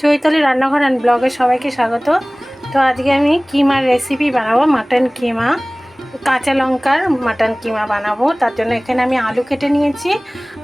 চৈতালি রান্নাঘর অ্যান্ড ব্লগে সবাইকে স্বাগত। তো আজকে আমি কিমার রেসিপি বানাবো মাটন কিমা, কাঁচা লঙ্কার মাটন কিমা বানাবো। তার জন্য এখানে আমি আলু কেটে নিয়েছি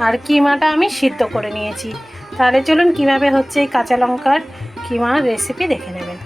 আর কিমাটা আমি সিদ্ধ করে নিয়েছি। তাহলে চলুন কীভাবে হচ্ছে এই কাঁচা লঙ্কার কিমা রেসিপি দেখে নেবেন।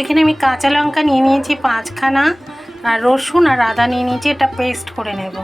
এখানে আমি কাঁচা লঙ্কা নিয়ে নিয়েছি পাঁচখানা আর রসুন আর আদা নিয়ে নিয়েছি, এটা পেস্ট করে নেব।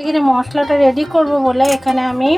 এখানে মশলাটা রেডি করব বলে এখানে আমি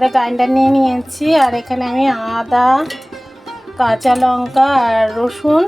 একটা গ্রাইন্ডার নিয়ে নিয়েছি, আর এখানে আমি আদা, কাঁচা লঙ্কা আর রসুন,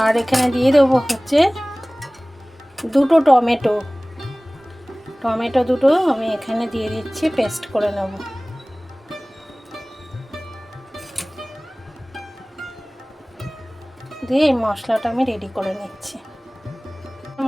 আর এখানে দিয়ে দেবো হচ্ছে দুটো টমেটো। টমেটো দুটো আমি এখানে দিয়ে দিচ্ছি পেস্ট করে নেব। দিয়ে এই মশলাটা আমি রেডি করে নিচ্ছি।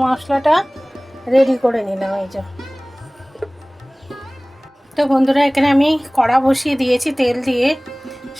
মশলাটা রেডি করে নিলাম, এই যে। তো বন্ধুরা, এখানে আমি কড়া বসিয়ে দিয়েছি তেল দিয়ে।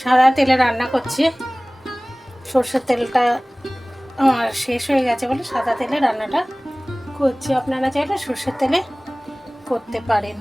সাদা তেলে রান্না করছি। সর্ষের তেলটা আমার শেষ হয়ে গেছে বলে সাদা তেলে রান্নাটা করছি। আপনারা চাইলে সর্ষের তেলে করতে পারেন।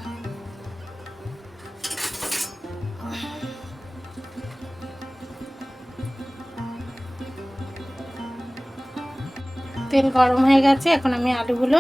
তেল গরম হয়ে গেছে, এখন আমি আলুগুলো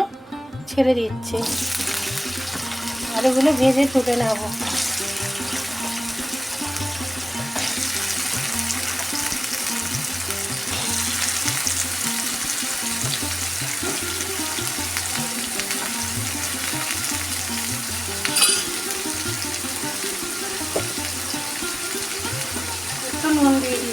ছেড়ে দিচ্ছি। আলুগুলো ভেজে তুলে নেব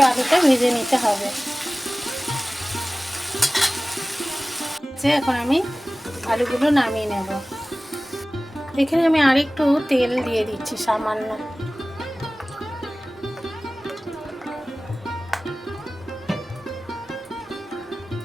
একটু আলুটা ভেজে নিতে হবে। যে এখন আমি আলুগুলো নামিয়ে নেব। এখানে আমি আরেকটু তেল দিয়ে দিচ্ছি সামান্য।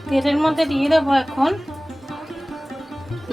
তেলের মধ্যে দিয়ে দেবো এখন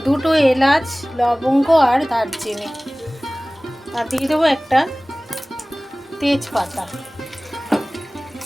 দুটো এলাচ, লবঙ্গ আর দারচিনি। আর দিয়ে দেবো একটা তেজপাতা।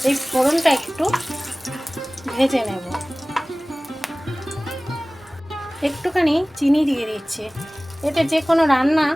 এই ফোড়নটা একটু ভেজে নেব। একটুখানি চিনি দিয়ে দিচ্ছি। এতে যে কোনো রান্না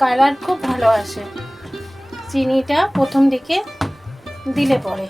কালার খুব ভালো আসে। চিনিটা প্রথম দিকে দিলে পরে।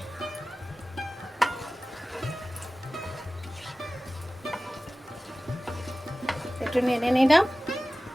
একটু নেড়ে নিলাম।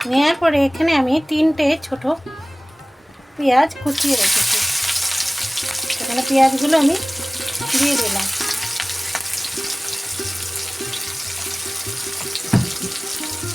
নেওয়ার পরে এখানে আমি তিনটে ছোট পেঁয়াজ কুচিয়ে রেখেছি। এখানে পেঁয়াজগুলো আমি দিয়ে দিলাম।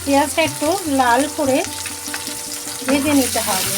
পেঁয়াজটা একটু লাল করে ভেজে নিতে হবে।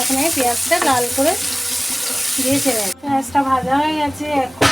এখন আমি পেঁয়াজটা লাল করে ভেজে নেব। পেঁয়াজটা ভাজা হয়ে গেছে, এখন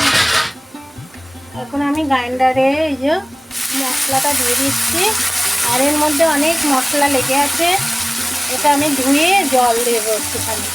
এখন আমি গ্রাইন্ডারে এই যে মশলাটা দিয়ে দিচ্ছি। আর এর মধ্যে অনেক মশলা লেগে আছে, এটা আমি ধুয়ে জল দেবো একটুখানি।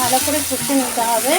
ভালো করে ফুটে নিতে হবে।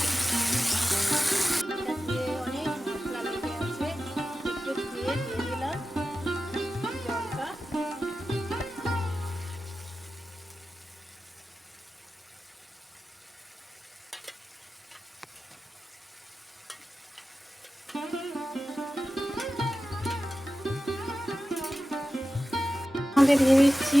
আমাদের দিয়ে দিচ্ছি।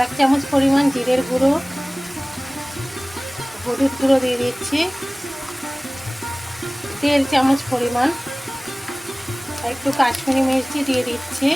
এক চামচ পরিমাণ জিরের গুঁড়ো, হলুদ গুঁড়ো দিয়ে দিচ্ছি, দেড় চামচ পরিমাণ একটু কাশ্মীরি মির্চি দিয়ে দিচ্ছি।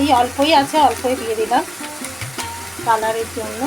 এই অল্পই আছে, অল্পই দিয়ে দিলাম কালারের জন্য।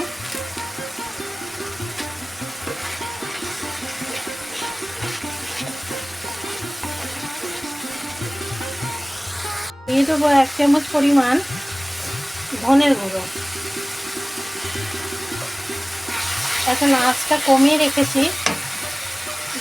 দিয়ে দেবো এক চামচ পরিমাণ ধনের গুঁড়ো। এখন আঁচটা কমিয়ে রেখেছি।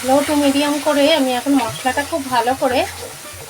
লো টু মিডিয়াম করে আমি এখন মশলাটা খুব ভালো করে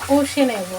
কষে নেব।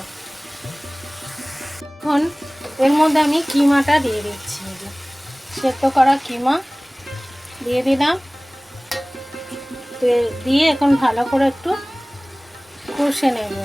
এখন এর মধ্যে আমি কিমাটা দিয়ে দিচ্ছি। সেদ্ধ করা কিমা দিয়ে দিলাম। দিয়ে এখন ভালো করে একটু কষে নেব।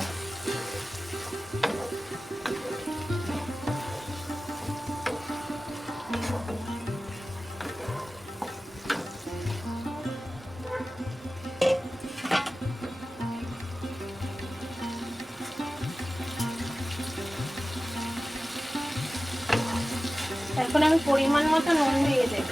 এখন আমি পরিমাণ মতো নুন দিয়ে দেব।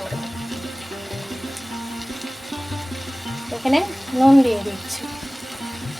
এখানে নুন দিয়ে দিচ্ছি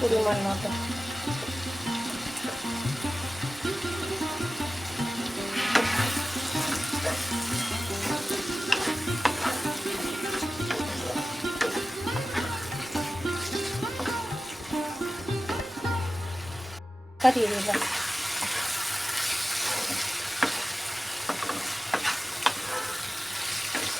পরিমাণ মতো। দিয়ে দিলাম।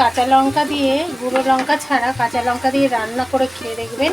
কাঁচা লঙ্কা দিয়ে, গুঁড়ো লঙ্কা ছাড়া কাঁচা লঙ্কা দিয়ে রান্না করে খেয়ে দেখবেন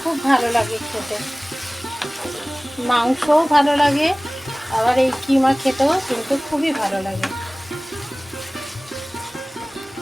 খুব ভালো লাগে খেতে। মাংসও ভালো লাগে, আবার এই কিমা খেতেও কিন্তু খুবই ভালো লাগে।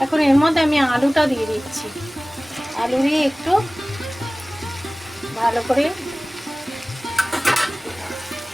এখন এর মধ্যে আমি আলুটা দিয়ে দিচ্ছি। আলু দিয়ে একটু ভালো করে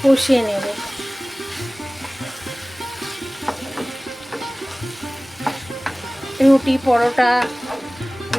কষিয়ে নেবে। রুটি, পরোটা,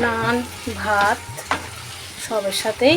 নান, ভাত, সবের সাথেই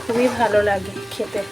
খুবই ভালো লাগে খেতে।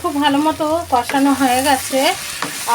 খুব ভালো মতো কষানো হয়ে গেছে।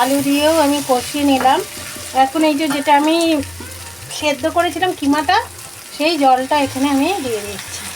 আলু দিয়েও আমি কষিয়ে নিলাম। এখন এই যে যেটা আমি সেদ্ধ করেছিলাম কিমাটা, সেই জলটা এখানে আমি দিয়ে দিচ্ছি।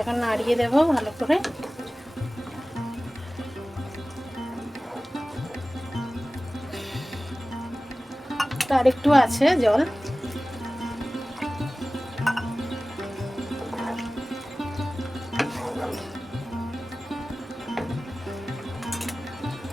এখন নাড়িয়ে দেবো ভালো করে। আর একটু আছে জল।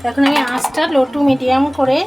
এখন আমি আঁচটা লো টু মিডিয়াম করে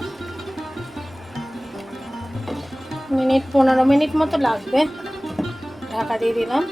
মিনিট পনেরো মিনিট মতো লাগবে। ঢাকা দিয়ে দিলাম।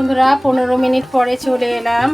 বন্ধুরা, পনেরো মিনিট পরে চলে এলাম।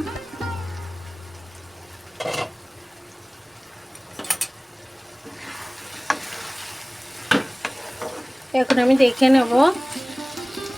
এখন আমি দেখে নেব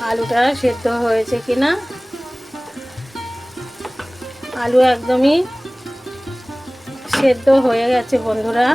আলুটা সেদ্ধ হয়েছে কিনা। আলু একদমই সেদ্ধ হয়ে গেছে বন্ধুরা।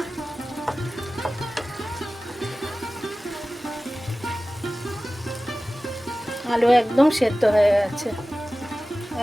আলু একদম সেদ্ধ হয়ে গেছে।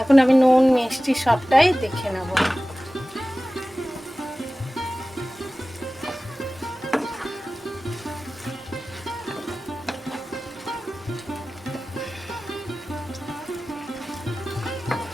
এখন আমি নুন, মিষ্টি সবটাই দেখে নেব।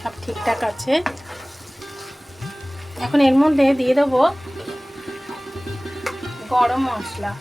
সব ঠিকঠাক আছে। এখন এর মধ্যে দিয়ে দেবো গরম মশলা।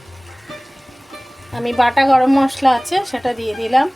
আমি বাটা গরম মশলা আছে, সেটা দিয়ে দিলাম।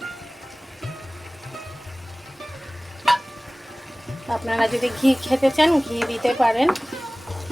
আপনারা যদি ঘি খেতে চান, ঘি দিতে পারেন।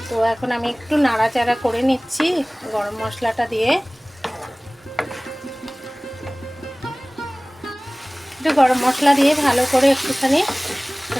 তো এখন আমি একটু নাড়াচাড়া করে নিচ্ছি গরম মশলাটা দিয়ে। একটু গরম মশলা দিয়ে ভালো করে একটুখানি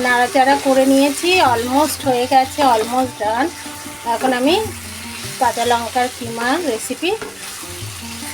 নাড়াচাড়া করে নিয়েছি অলমোস্ট হয়ে গেছে অলমোস্ট ডান এখন আমি কাঁচা লঙ্কার কিমা রেসিপি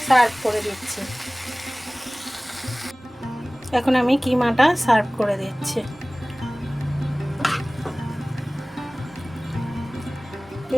সার্ভ করে দিচ্ছি। এখন আমি কিমাটা সার্ভ করে দিচ্ছি।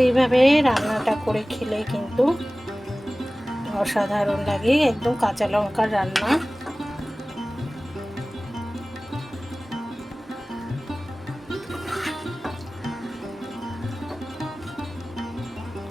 এইভাবে রান্নাটা করে খেলে কিন্তু অসাধারণ লাগে, একদম কাঁচা লঙ্কার রান্না।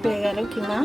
পেয়ে গেল কিমা।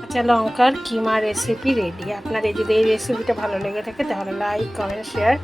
কাঁচা লঙ্কার কিমা রেসিপি রেডি আপনাদের যদি এই রেসিপিটা ভালো লেগে থাকে, তাহলে লাইক কমেন্ট শেয়ার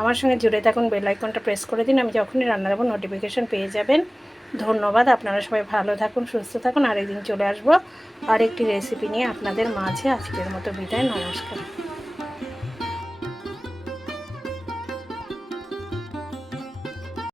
আমার সঙ্গে জুড়ে থাকুন বেল আইকনটা প্রেস করে দিন। আমি যখনই রান্না দেবো নোটিফিকেশান পেয়ে যাবেন। ধন্যবাদ। আপনারা সবাই ভালো থাকুন, সুস্থ থাকুন। আরেকদিন চলে আসব। আরেকটি রেসিপি নিয়ে আপনাদের মাঝে আজকের মতো বিদায়। নমস্কার।